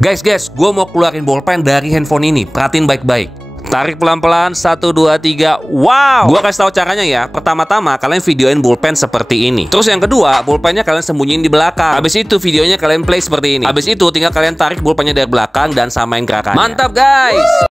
Guys, guys, gue mau keluarin bolpen dari handphone ini. Perhatiin baik-baik. Tarik pelan-pelan, satu, dua, tiga. Wow! Gua kasih tahu caranya ya. Pertama-tama kalian videoin bullpen seperti ini. Terus yang kedua, bolpennya kalian sembunyiin di belakang. Habis itu videonya kalian play seperti ini. Habis itu tinggal kalian tarik bolpennya dari belakang dan samain gerakannya. Mantap guys!